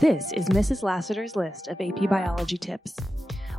This is Mrs. Lasseter's list of AP Biology tips.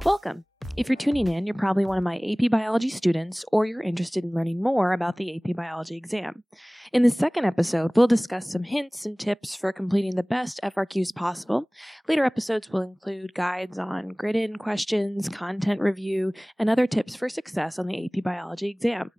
Welcome. If you're tuning in, you're probably one of my AP Biology students, or you're interested in learning more about the AP Biology exam. In the second episode, we'll discuss some hints and tips for completing the best FRQs possible. Later episodes will include guides on grid in questions, content review, and other tips for success on the AP Biology exam.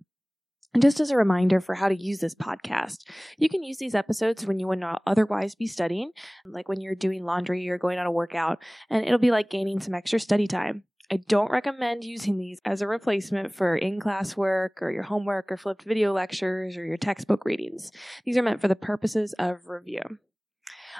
And just as a reminder for how to use this podcast, you can use these episodes when you would not otherwise be studying, like when you're doing laundry or going on a workout, and it'll be like gaining some extra study time. I don't recommend using these as a replacement for in class work or your homework or flipped video lectures or your textbook readings. These are meant for the purposes of review.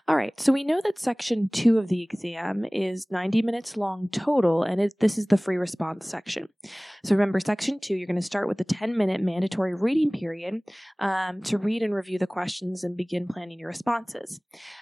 All right, so we know that section two of the exam is 90 minutes long total, and it, this is the free response section. So remember, section two, you're going to start with the 10 minute mandatory reading period um, to read and review the questions and begin planning your responses.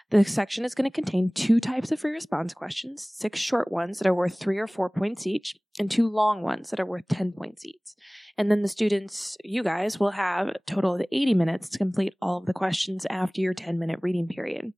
The section is going to contain two types of free response questions six short ones that are worth three or four points each, and two long ones that are worth 10 points each. And then the students, you guys, will have a total of 80 minutes to complete all of the questions after your 10 minute reading period.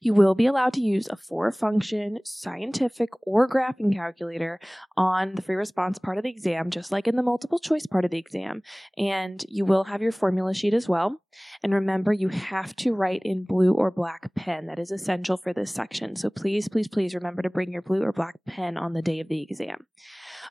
You will be allowed to use a four function scientific or graphing calculator on the free response part of the exam, just like in the multiple choice part of the exam. And you will have your formula sheet as well. And remember, you have to write in blue or black pen. That is essential for this section. So please, please, please remember to bring your blue or black pen on the day of the exam.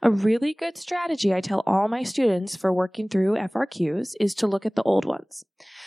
A really good strategy I tell all my students for working through FRQs is to look at the old ones.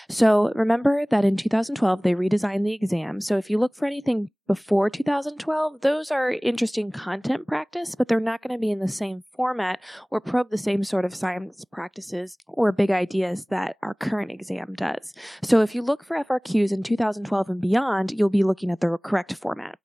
So remember that in 2012 they redesigned the exam. So if you look for anything before 2012, those are interesting content practice, but they're not going to be in the same format or probe the same sort of science practices or big ideas that our current exam does. So if you look for FRQs in 2012 and beyond, you'll be looking at the correct format.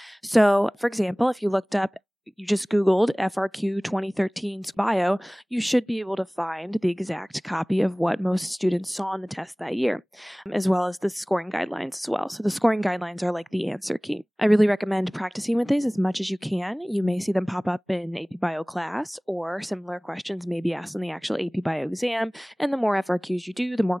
So, for example, if you looked up you just Googled FRQ 2013's bio, you should be able to find the exact copy of what most students saw on the test that year, as well as the scoring guidelines as well. So the scoring guidelines are like the answer key. I really recommend practicing with these as much as you can. You may see them pop up in AP Bio class, or similar questions may be asked in the actual AP Bio exam. And the more FRQs you do, the more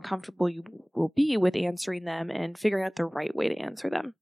comfortable you will be with answering them and figuring out the right way to answer them.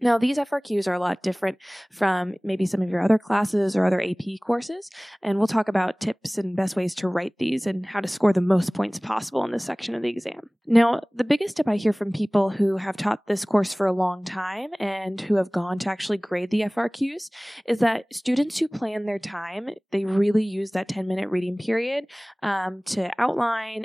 Now, these FRQs are a lot different from maybe some of your other classes or other AP courses, and we'll talk about tips and best ways to write these and how to score the most points possible in this section of the exam. Now, the biggest tip I hear from people who have taught this course for a long time and who have gone to actually grade the FRQs is that students who plan their time, they really use that 10 minute reading period um, to outline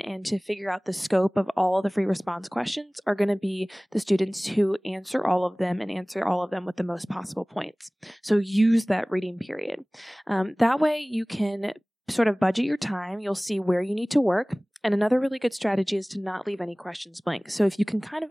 and to figure out the scope of all of the free response questions are going to be the students who answer all of them and answer answer all of them with the most possible points. So use that reading period. Um, that way you can sort of budget your time. You'll see where you need to work. And another really good strategy is to not leave any questions blank. So if you can kind of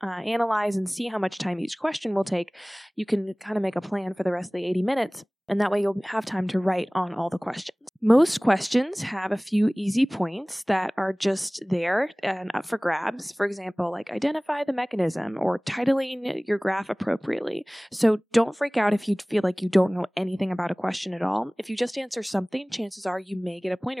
uh, analyze and see how much time each question will take, you can kind of make a plan for the rest of the 80 minutes and that way you'll have time to write on all the questions. Most questions have a few easy points that are just there and up for grabs. For example, like identify the mechanism or titling your graph appropriately. So don't freak out if you feel like you don't know anything about a question at all. If you just answer something, chances are you may get a point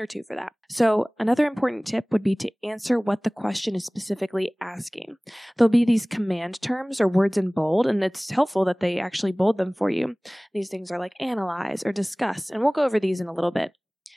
or two for that. So another important tip would be to answer what the question is specifically asking. There'll be these command terms or words in bold, and it's helpful that they actually bold them for you. These things are like analyze, or discuss, and we'll go over these in a little bit.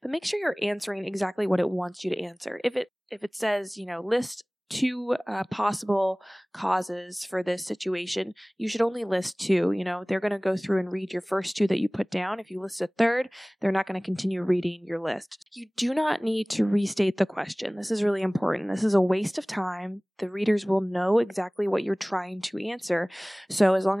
But make sure you're answering exactly what it wants you to answer. If it if it says, you know, list two uh, possible causes for this situation, you should only list two. You know, they're going to go through and read your first two that you put down. If you list a third, they're not going to continue reading your list. You do not need to restate the question. This is really important. This is a waste of time the readers will know exactly what you're trying to answer. So as long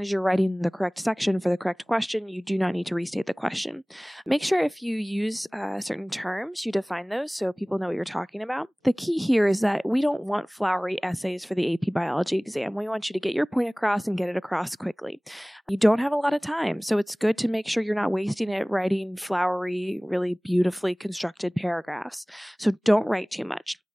as you're writing the correct section for the correct question, you do not need to restate the question. Make sure if you use uh, certain terms, you define those so people know what you're talking about. The key here is that we don't want flowery essays for the AP biology exam. We want you to get your point across and get it across quickly. You don't have a lot of time, so it's good to make sure you're not wasting it writing flowery, really beautifully constructed paragraphs. So don't write too much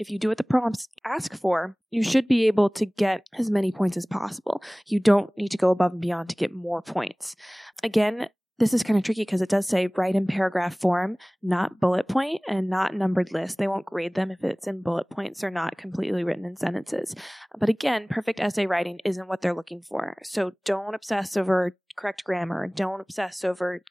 if you do what the prompts ask for, you should be able to get as many points as possible. You don't need to go above and beyond to get more points. Again, this is kind of tricky because it does say write in paragraph form, not bullet point and not numbered list. They won't grade them if it's in bullet points or not completely written in sentences. But again, perfect essay writing isn't what they're looking for. So don't obsess over correct grammar. Don't obsess over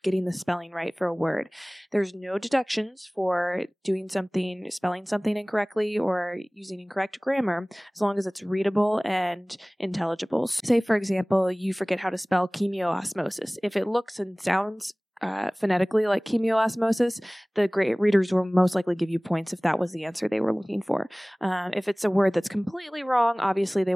getting the spelling right for a word. There's no deductions for doing something, spelling something incorrectly or using incorrect grammar as long as it's readable and intelligible. Say, for example, you forget how to spell chemiosmosis. If it looks and sounds uh, phonetically like chemiosmosis, the great readers will most likely give you points if that was the answer they were looking for. Um, if it's a word that's completely wrong, obviously they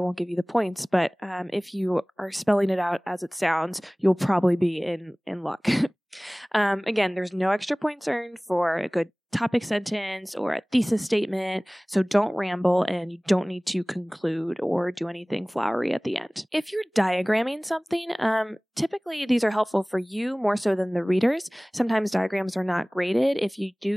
won't give you the points. But um, if you are spelling it out as it sounds, you'll probably be in in luck. um, again, there's no extra points earned for a good topic sentence or a thesis statement. So don't ramble and you don't need to conclude or do anything flowery at the end. If you're diagramming something, um, typically these are helpful for you more so than the readers. Sometimes diagrams are not graded. If you do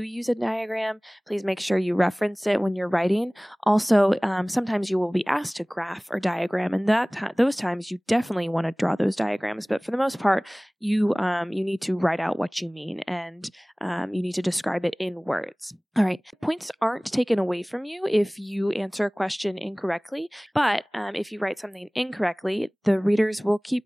use a diagram, please make sure you reference it when you're writing. Also, um, sometimes you will be asked to graph or diagram, and that t- those times you definitely want to draw those diagrams. But for the most part, you um, you need to write out what you mean and um, you need to describe it in words. All right. Points aren't taken away from you if you answer a question incorrectly, but um, if you write something incorrectly, the readers will keep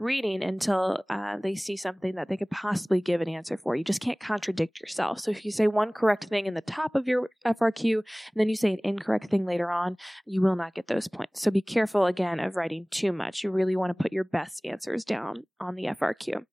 reading until uh, they see something that they could possibly give an answer for. You just can't contradict yourself. So if you say one correct thing in the top of your FRQ and then you say an incorrect thing later on, you will not get those points. So be careful again of writing too much. You really want to put your best answers down on the FRQ.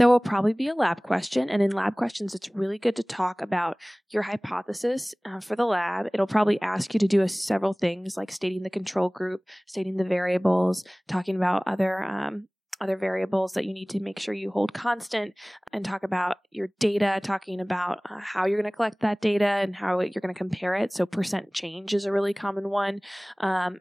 There will probably be a lab question, and in lab questions, it's really good to talk about your hypothesis uh, for the lab. It'll probably ask you to do a, several things like stating the control group, stating the variables, talking about other um, other variables that you need to make sure you hold constant and talk about your data, talking about uh, how you're going to collect that data and how you're going to compare it. So, percent change is a really common one. Um,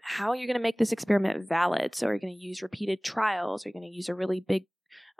how you're going to make this experiment valid. So, are you going to use repeated trials? Are you going to use a really big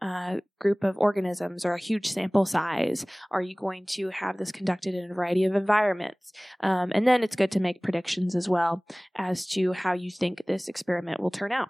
uh, group of organisms or a huge sample size? Are you going to have this conducted in a variety of environments? Um, and then it's good to make predictions as well as to how you think this experiment will turn out.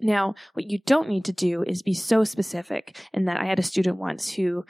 Now, what you don't need to do is be so specific in that I had a student once who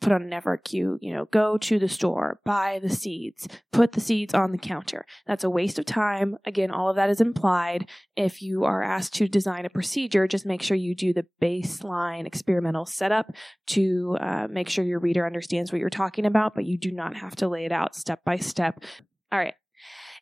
put on an FRQ, you know, go to the store, buy the seeds, put the seeds on the counter. That's a waste of time. Again, all of that is implied. If you are asked to design a procedure, just make sure you do the baseline experimental setup to uh, make sure your reader understands what you're talking about, but you do not have to lay it out step by step. All right.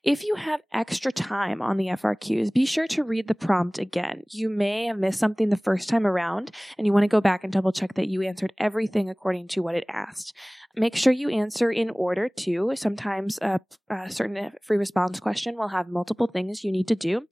If you have extra time on the FRQs, be sure to read the prompt again. You may have missed something the first time around, and you want to go back and double check that you answered everything according to what it asked. Make sure you answer in order too. Sometimes a, a, certain free response question will have multiple things you need to do.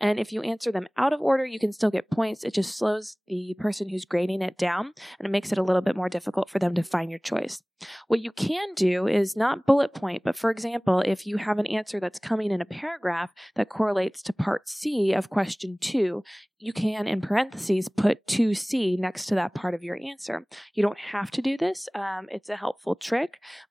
And if you answer them out of order, you can still get points. It just slows the person who's grading it down and it makes it a little bit more difficult for them to find your choice. What you can do is not bullet point, but for example, if you have an answer that's coming in a paragraph that correlates to part C of question two, you can, in parentheses, put 2C next to that part of your answer. You don't have to do this. Um, it's a helpful trick,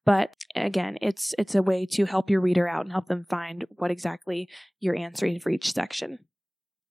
but again, it's it's a way to help your reader out and help them find what exactly you're answering for each section.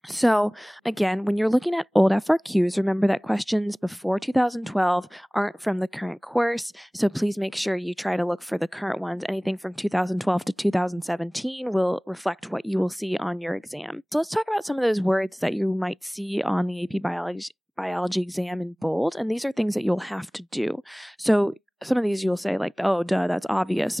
So, again, when you're looking at old FRQs, remember that questions before 2012 aren't from the current course. So, please make sure you try to look for the current ones. Anything from 2012 to 2017 will reflect what you will see on your exam. So, let's talk about some of those words that you might see on the AP biology biology exam in bold and these are things that you'll have to do so some of these you'll say like oh duh that's obvious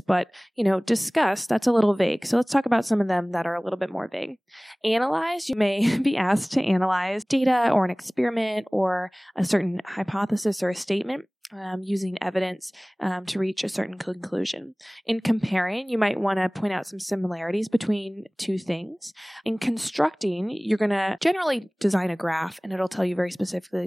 but you know discuss that's a little vague. So let's talk about some of them that are a little bit more vague. Analyze you may be asked to analyze data or an experiment or a certain hypothesis or a statement um, using evidence um, to reach a certain conclusion. In comparing, you might want to point out some similarities between two things. In constructing, you're going to generally design a graph and it'll tell you very specifically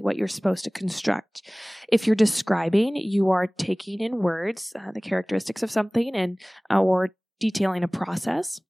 what you're supposed to construct. If you're describing, you are taking in words uh, the characteristics of something and uh, or detailing a process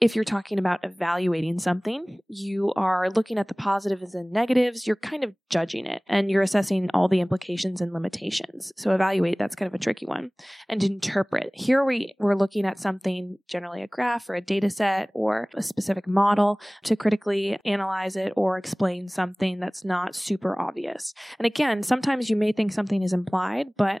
if you're talking about evaluating something, you are looking at the positives and negatives, you're kind of judging it and you're assessing all the implications and limitations. So evaluate, that's kind of a tricky one. And interpret. Here we, we're looking at something, generally a graph or a data set or a specific model to critically analyze it or explain something that's not super obvious. And again, sometimes you may think something is implied, but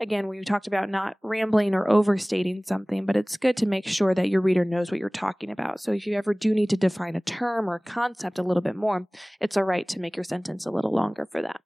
again, we talked about not rambling or overstating something, but it's good to make sure that your reader knows what you're talking about. So if you ever do need to define a term or a concept a little bit more, it's all right to make your sentence a little longer for that.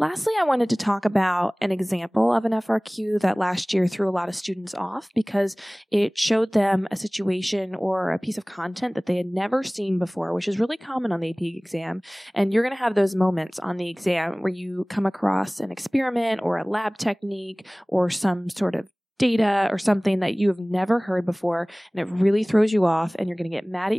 Lastly, I wanted to talk about an example of an FRQ that last year threw a lot of students off because it showed them a situation or a piece of content that they had never seen before, which is really common on the AP exam. And you're going to have those moments on the exam where you come across an experiment or a lab technique or some sort of data or something that you have never heard before and it really throws you off and you're going to get mad at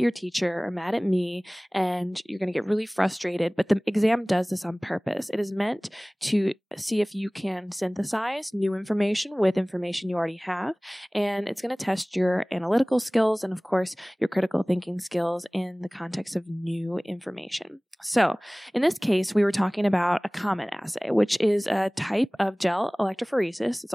your teacher or mad at me and you're going to get really frustrated. But the exam does this on purpose. It is meant to see if you can synthesize new information with information you already have and it's going to test your analytical skills and of course your critical thinking skills in the context of new information so in this case we were talking about a Comet assay which is a type of gel electrophoresis it's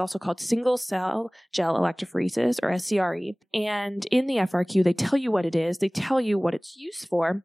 also called single cell gel electrophoresis or SCRE. And in the FRQ, they tell you what it is, they tell you what it's used for.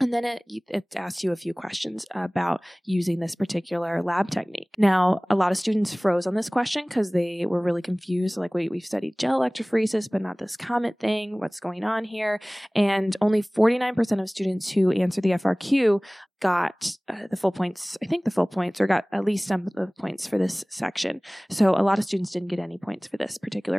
And then it, it asks you a few questions about using this particular lab technique. Now, a lot of students froze on this question because they were really confused. Like, wait, we've studied gel electrophoresis, but not this comet thing. What's going on here? And only 49% of students who answered the FRQ got uh, the full points, I think the full points, or got at least some of the points for this section. So a lot of students didn't get any points for this particular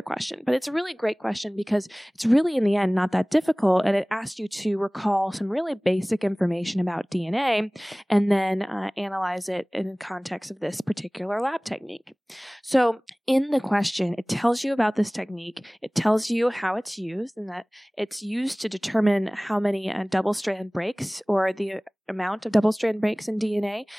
question. But it's a really great question because it's really, in the end, not that difficult. And it asks you to recall some really basic information about DNA and then uh, analyze it in the context of this particular lab technique. So in the question, it tells you about this technique, it tells you how it's used, and that it's used to determine how many uh, double strand breaks or the amount of double strand breaks in DNA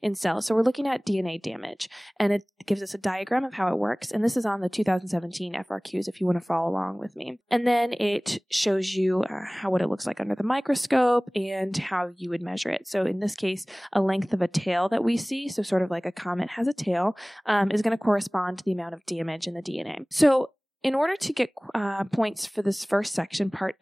in cells. So we're looking at DNA damage and it gives us a diagram of how it works. And this is on the 2017 FRQs if you want to follow along with me. And then it shows you uh, how what it looks like under the microscope and how you would measure it. So in this case, a length of a tail that we see, so sort of like a comet has a tail, um, is going to correspond to the amount of damage in the DNA. So in order to get uh, points for this first section, part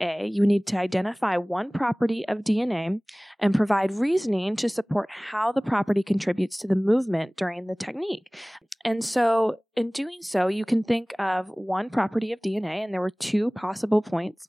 A, you need to identify one property of DNA and provide reasoning to support how the property contributes to the movement during the technique. And so, in doing so, you can think of one property of DNA, and there were two possible points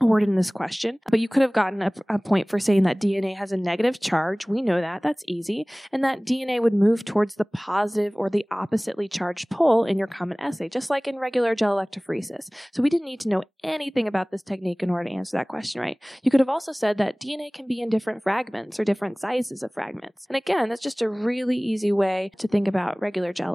worded in this question, but you could have gotten a, a, point for saying that DNA has a negative charge. We know that. That's easy. And that DNA would move towards the positive or the oppositely charged pole in your comet assay, just like in regular gel electrophoresis. So we didn't need to know anything about this technique in order to answer that question right. You could have also said that DNA can be in different fragments or different sizes of fragments. And again, that's just a really easy way to think about regular gel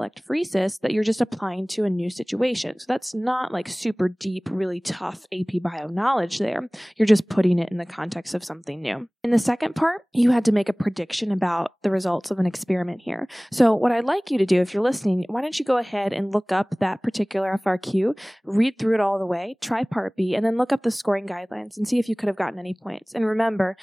electrophoresis that you're just applying to a new situation. So that's not like super deep, really tough AP bio knowledge there. You're just putting it in the context of something new. In the second part, you had to make a prediction about the results of an experiment here. So, what I'd like you to do, if you're listening, why don't you go ahead and look up that particular FRQ, read through it all the way, try part B, and then look up the scoring guidelines and see if you could have gotten any points. And remember,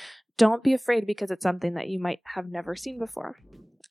don't be afraid because it's something that you might have never seen before.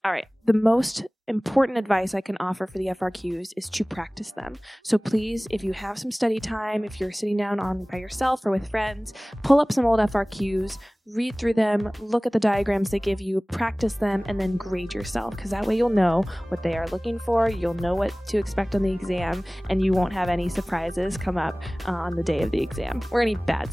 All right, the most important advice I can offer for the FRQs is to practice them. So please, if you have some study time, if you're sitting down on by yourself or with friends, pull up some old FRQs, read through them, look at the diagrams they give you, practice them, and then grade yourself because that way you'll know what they are looking for, you'll know what to expect on the exam, and you won't have any surprises come up uh, on the day of the exam, or any bad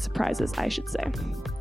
surprises, I should say.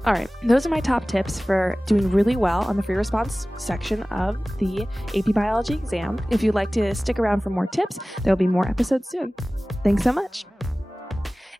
All right, those are my top tips for doing really well on the free response section of the AP Biology exam. If you'd like to stick around for more tips, there will be more episodes soon. Thanks so much.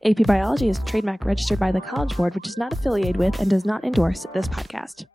AP Biology is trademark registered by the College Board, which is not affiliated with and does not endorse this podcast.